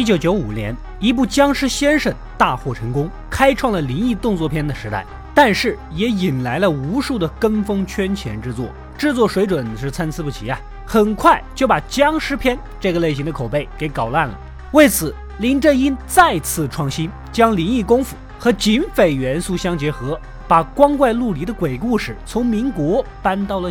一九九五年，一部《僵尸先生》大获成功，开创了灵异动作片的时代，但是也引来了无数的跟风圈钱之作，制作水准是参差不齐啊，很快就把僵尸片这个类型的口碑给搞烂了。为此，林正英再次创新，将灵异功夫和警匪元素相结合，把光怪陆离的鬼故事从民国搬到了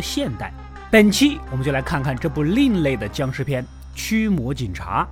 现代。本期我们就来看看这部另类的僵尸片《驱魔警察》。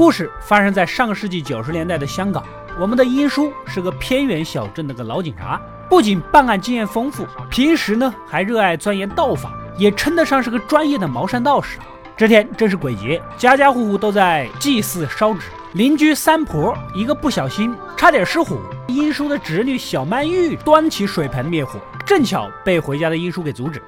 故事发生在上世纪九十年代的香港。我们的英叔是个偏远小镇的个老警察，不仅办案经验丰富，平时呢还热爱钻研道法，也称得上是个专业的茅山道士。这天正是鬼节，家家户户都在祭祀烧纸。邻居三婆一个不小心差点失火，英叔的侄女小曼玉端起水盆灭火，正巧被回家的英叔给阻止。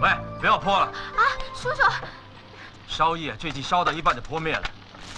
喂，不要泼了啊，叔叔！烧业最近烧到一半就泼灭了。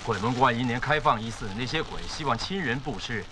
鬼门关一年开放一次，那些鬼希望亲人布施，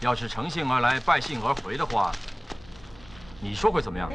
要是乘兴而来，败兴而回的话，你说会怎么样？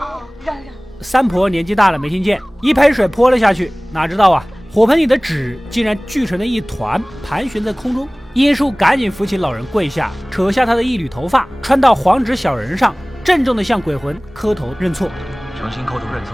让让。三婆年纪大了没听见，一盆水泼了下去，哪知道啊，火盆里的纸竟然聚成了一团，盘旋在空中。英叔赶紧扶起老人跪下，扯下他的一缕头发，穿到黄纸小人上，郑重地向鬼魂磕头认错，诚心磕头认错。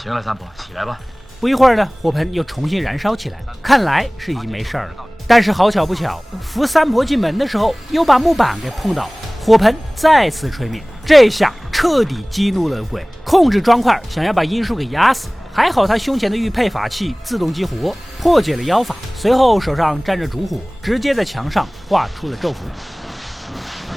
行了，三婆，起来吧。不一会儿呢，火盆又重新燃烧起来，看来是已经没事儿了。但是好巧不巧，扶三婆进门的时候，又把木板给碰倒，火盆再次吹灭。这下彻底激怒了鬼，控制砖块想要把英叔给压死。还好他胸前的玉佩法器自动激活，破解了妖法。随后手上沾着烛火，直接在墙上画出了咒符。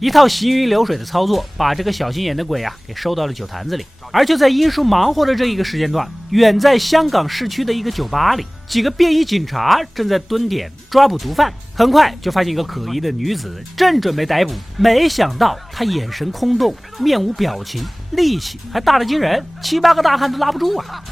一套行云流水的操作，把这个小心眼的鬼啊给收到了酒坛子里。而就在英叔忙活的这一个时间段，远在香港市区的一个酒吧里，几个便衣警察正在蹲点抓捕毒贩。很快就发现一个可疑的女子，正准备逮捕，没想到她眼神空洞，面无表情，力气还大得惊人，七八个大汉都拉不住啊！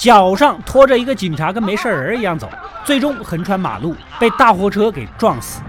脚上拖着一个警察，跟没事人一样走，最终横穿马路，被大货车给撞死。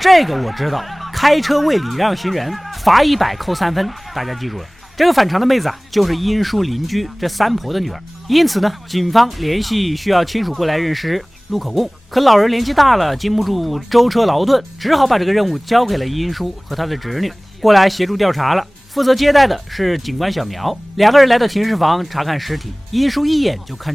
这个我知道，开车未礼让行人，罚一百扣三分，大家记住了。这个反常的妹子啊，就是英叔邻居这三婆的女儿，因此呢，警方联系需要亲属过来认尸。录口供，可老人年纪大了，经不住舟车劳顿，只好把这个任务交给了殷叔和他的侄女过来协助调查了。负责接待的是警官小苗，两个人来到停尸房查看尸体。殷叔一眼就看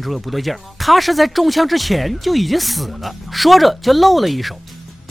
出了不对劲儿，他是在中枪之前就已经死了。说着就露了一手，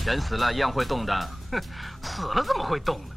人死了一样会动的，哼，死了怎么会动呢？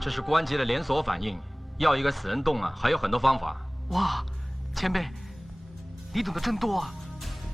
这是关节的连锁反应。要一个死人洞啊，还有很多方法。哇，前辈，你懂得真多啊！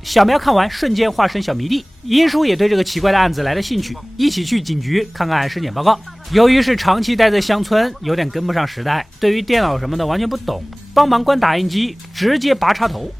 小苗看完，瞬间化身小迷弟。英叔也对这个奇怪的案子来了兴趣，一起去警局看看尸检报告。由于是长期待在乡村，有点跟不上时代，对于电脑什么的完全不懂，帮忙关打印机，直接拔插头。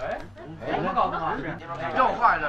哎，怎么搞的？又坏了。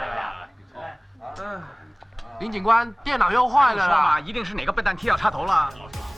嗯。林警官，电脑又坏了啦！一定是哪个笨蛋踢掉插头了。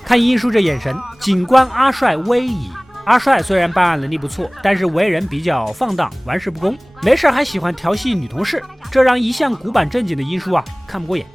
看英叔这眼神，警官阿帅威矣。阿帅虽然办案能力不错，但是为人比较放荡，玩世不恭，没事还喜欢调戏女同事，这让一向古板正经的英叔啊看不过眼。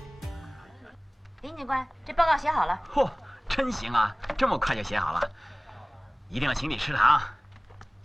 林警官，这报告写好了。嚯，真行啊，这么快就写好了，一定要请你吃糖。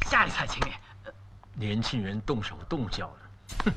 下一次请你。年轻人动手动脚的，哼。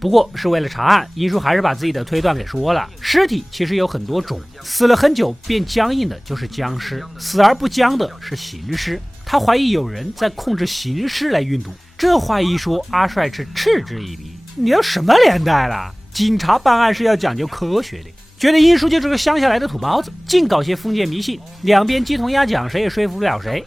不过是为了查案，英叔还是把自己的推断给说了。尸体其实有很多种，死了很久变僵硬的就是僵尸，死而不僵的是行尸。他怀疑有人在控制行尸来运毒。这话一说，阿帅是嗤之以鼻：“你要什么年代了？警察办案是要讲究科学的。”觉得英叔就是个乡下来的土包子，净搞些封建迷信，两边鸡同鸭讲，谁也说服不了谁。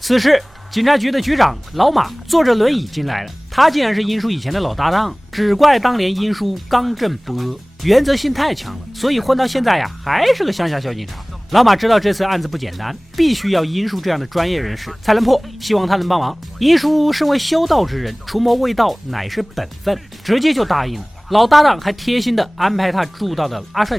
此时，警察局的局长老马坐着轮椅进来了，他竟然是英叔以前的老搭档，只怪当年英叔刚正不阿，原则性太强了，所以混到现在呀，还是个乡下小警察。老马知道这次案子不简单，必须要英叔这样的专业人士才能破，希望他能帮忙。英叔身为修道之人，除魔卫道乃是本分，直接就答应了。老搭档还贴心的安排他住到了阿帅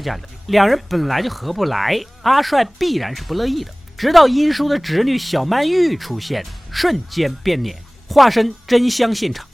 家里，两人本来就合不来，阿帅必然是不乐意的。直到英叔的侄女小曼玉出现，瞬间变脸，化身真香现场。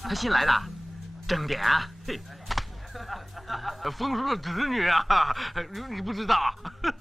他新来的，正点啊！嘿，风叔的侄女啊，你不知道？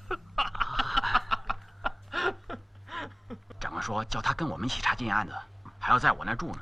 长官说叫他跟我们一起查今天案子，还要在我那住呢。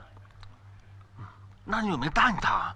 那你有没有答应他？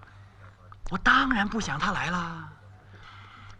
我当然不想他来了。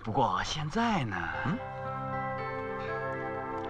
不过现在呢？嗯。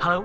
Hello。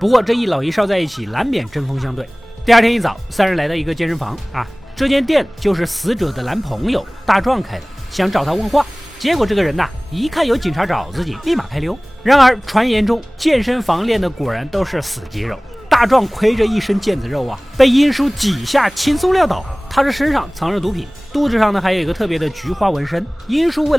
不过这一老一少在一起，难免针锋相对。第二天一早，三人来到一个健身房啊，这间店就是死者的男朋友大壮开的，想找他问话。结果这个人呐，一看有警察找自己，立马开溜。然而传言中健身房练的果然都是死肌肉，大壮亏着一身腱子肉啊，被殷叔几下轻松撂倒。他的身上藏着毒品，肚子上呢还有一个特别的菊花纹身。殷叔为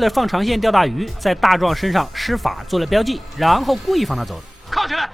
了放长线钓大鱼，在大壮身上施法做了标记，然后故意放他走的。放起来！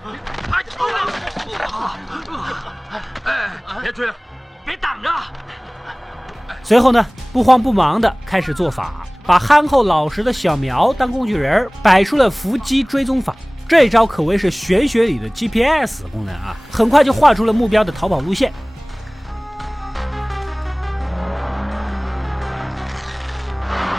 哎，别追了，别挡着！随后呢，不慌不忙的开始做法，把憨厚老实的小苗当工具人，摆出了伏击追踪法。这招可谓是玄学里的 GPS 功能啊！很快就画出了目标的逃跑路线。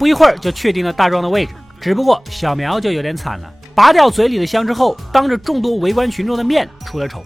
不一会儿就确定了大壮的位置，只不过小苗就有点惨了。拔掉嘴里的香之后，当着众多围观群众的面出了丑。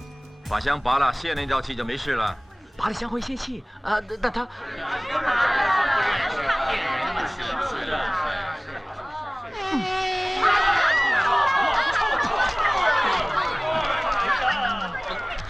把香拔了，泄那道气就没事了。拔了香会泄气啊？但他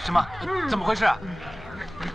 什么？怎么回事？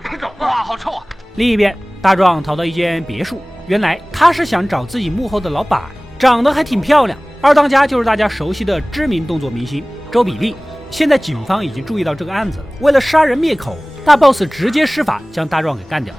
快走！哇，好臭啊！另一边，大壮逃到一间别墅。原来他是想找自己幕后的老板，长得还挺漂亮。二当家就是大家熟悉的知名动作明星周比利。现在警方已经注意到这个案子了，为了杀人灭口，大 boss 直接施法将大壮给干掉。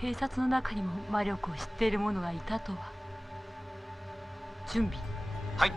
警察の中にも魔力を知っている者がいたとは。準備。はい。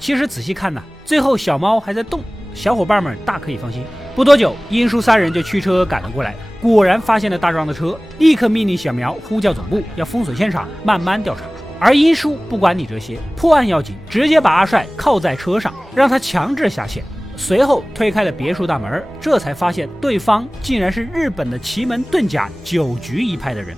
其实仔细看呐，最后小猫还在动，小伙伴们大可以放心。不多久，英叔三人就驱车赶了过来，果然发现了大壮的车，立刻命令小苗呼叫总部，要封锁现场，慢慢调查。而英叔不管你这些，破案要紧，直接把阿帅铐在车上，让他强制下线。随后推开了别墅大门，这才发现对方竟然是日本的奇门遁甲九局一派的人。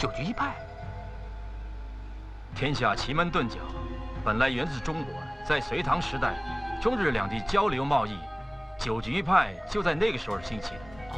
九局一派。天下奇门遁甲本来源自中国，在隋唐时代，中日两地交流贸易，九局一派就在那个时候兴起的。哦。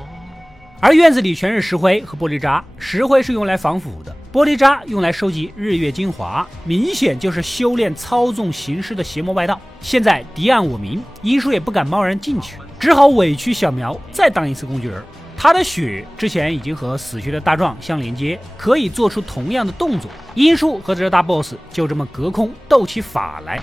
而院子里全是石灰和玻璃渣，石灰是用来防腐的，玻璃渣用来收集日月精华，明显就是修炼操纵形式的邪魔外道。现在敌暗我明，医叔也不敢贸然进去，只好委屈小苗再当一次工具人。他的血之前已经和死去的大壮相连接，可以做出同样的动作。殷叔和这大 boss 就这么隔空斗起法来。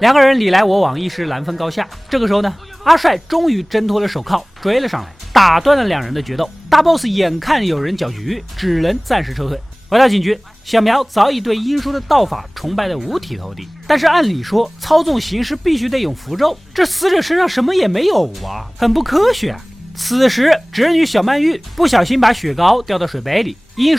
两个人你来我往，一时难分高下。这个时候呢？阿帅终于挣脱了手铐，追了上来，打断了两人的决斗。大 boss 眼看有人搅局，只能暂时撤退。回到警局，小苗早已对英叔的道法崇拜的五体投地。但是按理说，操纵行尸必须得用符咒，这死者身上什么也没有啊，很不科学。此时，侄女小曼玉不小心把雪糕掉到水杯里，英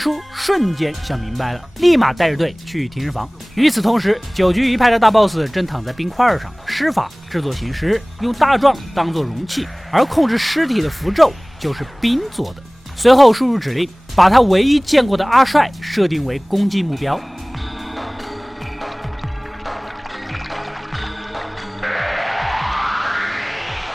叔瞬间想明白了，立马带着队去停尸房。与此同时，九局一派的大 boss 正躺在冰块上施法制作行尸，用大壮当做容器，而控制尸体的符咒就是冰做的。随后输入指令，把他唯一见过的阿帅设定为攻击目标。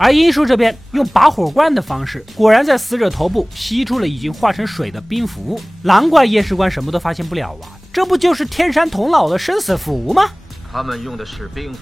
而殷叔这边用拔火罐的方式，果然在死者头部吸出了已经化成水的冰符，难怪验尸官什么都发现不了啊！这不就是天山童姥的生死符吗？他们用的是冰符，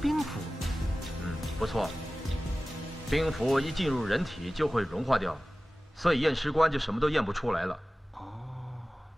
冰符，嗯，不错。冰符一进入人体就会融化掉，所以验尸官就什么都验不出来了。哦，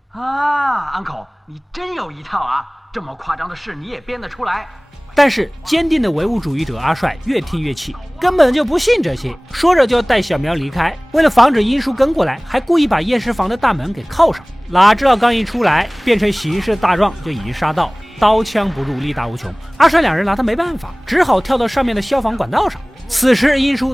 啊，uncle，你真有一套啊！这么夸张的事你也编得出来？但是坚定的唯物主义者阿帅越听越气，根本就不信这些，说着就要带小苗离开。为了防止英叔跟过来，还故意把验尸房的大门给铐上。哪知道刚一出来，变成行尸大壮就已经杀到，刀枪不入，力大无穷。阿帅两人拿他没办法，只好跳到上面的消防管道上。此时英叔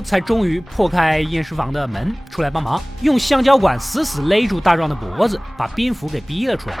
才终于破开验尸房的门出来帮忙，用橡胶管死死勒住大壮的脖子，把蝙蝠给逼了出来。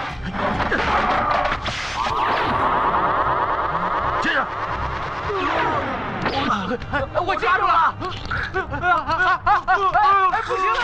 我夹住了！不行了！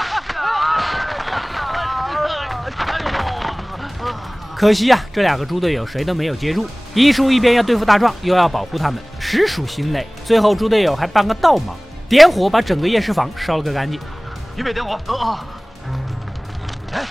可惜呀，这两个猪队友谁都没有接住。一叔一边要对付大壮，又要保护他们，实属心累。最后猪队友还帮个倒忙，点火把整个验尸房烧了个干净。预备点火！啊！哎，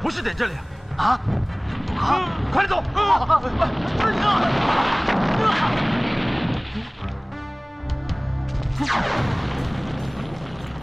不是点这里啊！啊！快点走！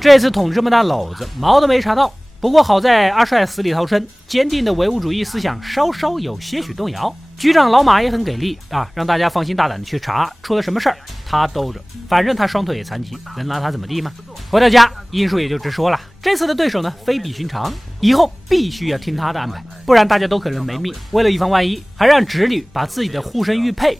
这次捅这么大篓子，毛都没查到。不过好在阿帅死里逃生，坚定的唯物主义思想稍稍有些许动摇。局长老马也很给力啊，让大家放心大胆的去查，出了什么事儿他兜着。反正他双腿也残疾，能拿他怎么地吗？回到家，殷叔也就直说了，这次的对手呢非比寻常，以后必须要听他的安排，不然大家都可能没命。为了以防万一，还让侄女把自己的护身玉佩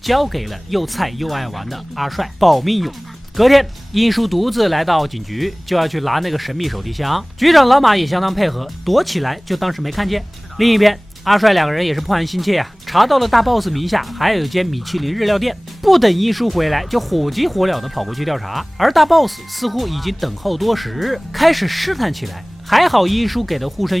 交给了又菜又爱玩的阿帅保命用。隔天，英叔独自来到警局，就要去拿那个神秘手提箱。局长老马也相当配合，躲起来就当是没看见。另一边，阿帅两个人也是破案心切啊，查到了大 boss 名下还有一间米其林日料店，不等英叔回来，就火急火燎的跑过去调查。而大 boss 似乎已经等候多时，开始试探起来。还好英叔给的护身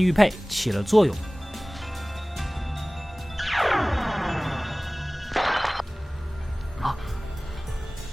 玉佩起了作用。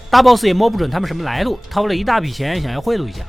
大 boss 也摸不准他们什么来路，掏了一大笔钱，想要贿赂一下。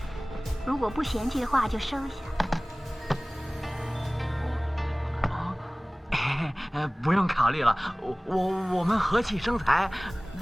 如果不嫌弃的话，就收下。呃，不用考虑了，我我我们和气生财。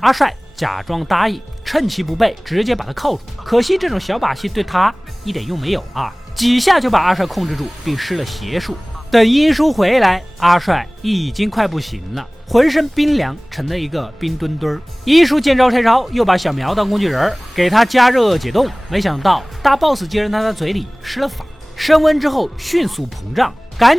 阿帅假装答应，趁其不备，直接把他铐住。可惜这种小把戏对他一点用没有啊，几下就把阿帅控制住，并施了邪术。等英叔回来，阿帅已经快不行了。浑身冰凉，成了一个冰墩墩儿。一叔见招拆招，又把小苗当工具人儿，给他加热解冻。没想到大 boss 竟然在他嘴里施了法，升温之后迅速膨胀，赶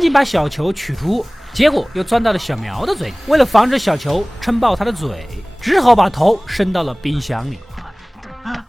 紧把小球取出，结果又钻到了小苗的嘴里。为了防止小球撑爆他的嘴，只好把头伸到了冰箱里。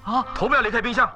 啊，头不要离开冰箱。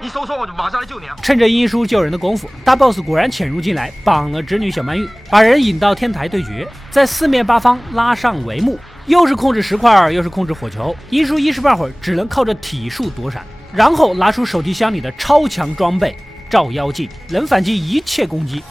你搜索我就马上来救你啊！趁着英叔救人的功夫，大 boss 果然潜入进来，绑了侄女小曼玉，把人引到天台对决，在四面八方拉上帷幕，又是控制石块，又是控制火球，英叔一时半会儿只能靠着体术躲闪，然后拿出手提箱里的超强装备照妖镜，能反击一切攻击。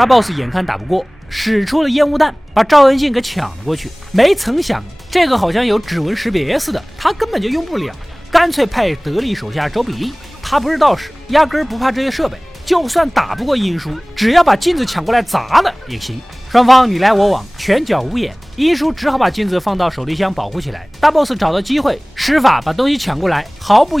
大 boss 眼看打不过，使出了烟雾弹，把照妖镜给抢了过去。没曾想，这个好像有指纹识别似的，他根本就用不了，干脆派得力手下周比利。他不是道士，压根儿不怕这些设备。就算打不过殷叔，只要把镜子抢过来砸了也行。双方你来我往，拳脚无眼，殷叔只好把镜子放到手提箱保护起来。大 boss 找到机会，施法把东西抢过来，毫不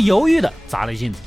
犹豫地砸了镜子。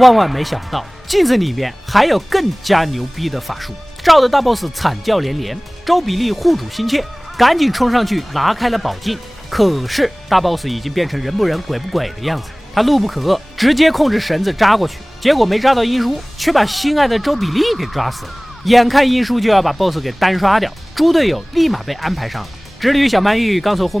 万万没想到，镜子里面还有更加牛逼的法术，照得大 boss 惨叫连连。周比利护主心切，赶紧冲上去拿开了宝镜。可是大 boss 已经变成人不人鬼不鬼的样子，他怒不可遏，直接控制绳子扎过去，结果没扎到英叔，却把心爱的周比利给抓死了。眼看英叔就要把 boss 给单刷掉，猪队友立马被安排上了。侄女小曼玉刚从昏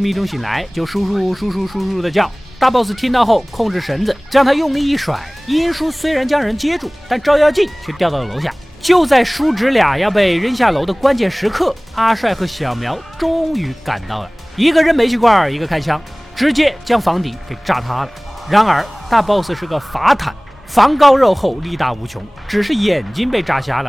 迷中醒来，就叔叔叔叔叔叔的叫。大 boss 听到后，控制绳子将他用力一甩，殷叔虽然将人接住，但照妖镜却掉到了楼下。就在叔侄俩要被扔下楼的关键时刻，阿帅和小苗终于赶到了，一个扔煤气罐，一个开枪，直接将房顶给炸塌了。然而大 boss 是个法坦，防高肉厚，力大无穷，只是眼睛被炸瞎了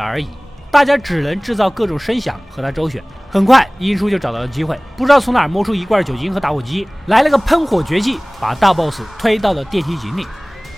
而已。大家只能制造各种声响和他周旋。很快，英叔就找到了机会，不知道从哪儿摸出一罐酒精和打火机，来了个喷火绝技，把大 boss 推到了电梯井里。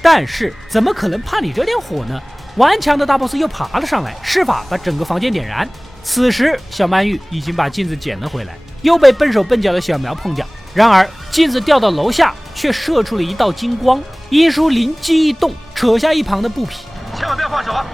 但是怎么可能怕你这点火呢？顽强的大 boss 又爬了上来，施法把整个房间点燃。此时，小曼玉已经把镜子捡了回来，又被笨手笨脚的小苗碰掉。然而，镜子掉到楼下，却射出了一道金光。英叔灵机一动，扯下一旁的布匹，千万不要放手啊！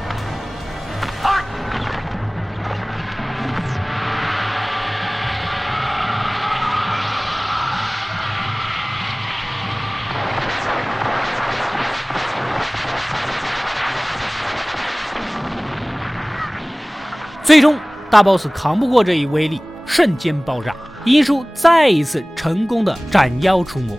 最终，大 boss 扛不过这一威力，瞬间爆炸。英叔再一次成功的斩妖除魔。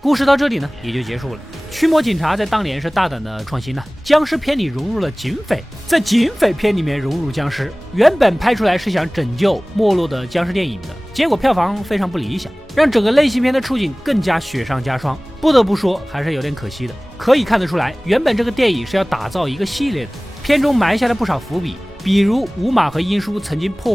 故事到这里呢，也就结束了。驱魔警察在当年是大胆的创新呢，僵尸片里融入了警匪，在警匪片里面融入僵尸。原本拍出来是想拯救没落的僵尸电影的，结果票房非常不理想，让整个类型片的处境更加雪上加霜。不得不说，还是有点可惜的。可以看得出来，原本这个电影是要打造一个系列的，片中埋下了不少伏笔。比如吴马和英叔曾经破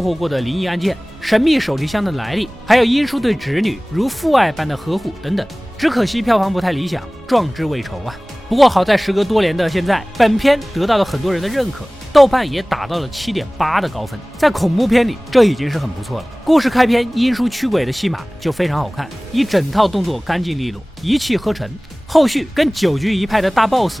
获过的灵异案件、神秘手提箱的来历，还有英叔对侄女如父爱般的呵护等等。只可惜票房不太理想，壮志未酬啊。不过好在时隔多年的现在，本片得到了很多人的认可，豆瓣也打到了七点八的高分。在恐怖片里，这已经是很不错了。故事开篇，英叔驱鬼的戏码就非常好看，一整套动作干净利落，一气呵成。后续跟九局一派的大 boss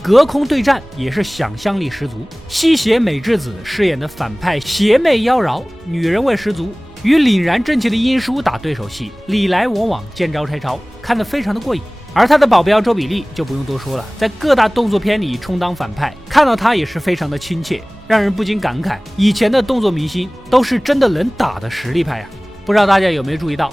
隔空对战也是想象力十足。吸血美智子饰演的反派邪魅妖娆，女人味十足，与凛然正气的殷叔打对手戏，你来我往，见招拆招，看得非常的过瘾。而他的保镖周比利就不用多说了，在各大动作片里充当反派，看到他也是非常的亲切，让人不禁感慨，以前的动作明星都是真的能打的实力派呀。不知道大家有没有注意到，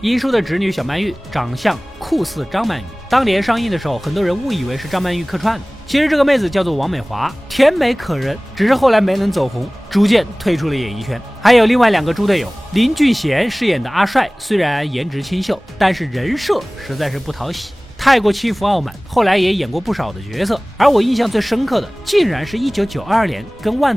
殷叔的侄女小曼玉长相酷似张曼玉。当年上映的时候，很多人误以为是张曼玉客串的。其实这个妹子叫做王美华，甜美可人，只是后来没能走红，逐渐退出了演艺圈。还有另外两个猪队友，林俊贤饰演的阿帅，虽然颜值清秀，但是人设实在是不讨喜，太过欺负傲慢。后来也演过不少的角色，而我印象最深刻的，竟然是一九九二年跟万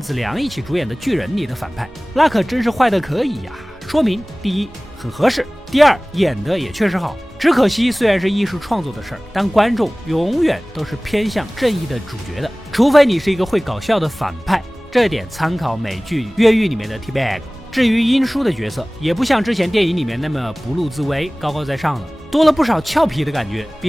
梓良一起主演的《巨人》里的反派，那可真是坏的可以呀。说明第一很合适，第二演的也确实好。只可惜虽然是艺术创作的事儿，但观众永远都是偏向正义的主角的，除非你是一个会搞笑的反派。这点参考美剧《越狱》里面的 T Bag。至于英叔的角色，也不像之前电影里面那么不露自威、高高在上了，多了不少俏皮的感觉。比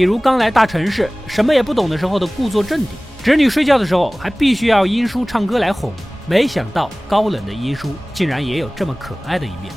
如刚来大城市什么也不懂的时候的故作镇定，侄女睡觉的时候还必须要英叔唱歌来哄。没想到高冷的英叔竟然也有这么可爱的一面。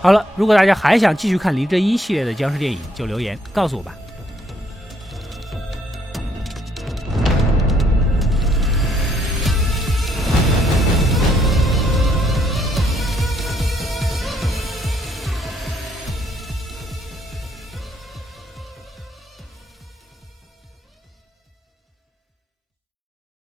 好了，如果大家还想继续看林正英系列的僵尸电影，就留言告诉我吧。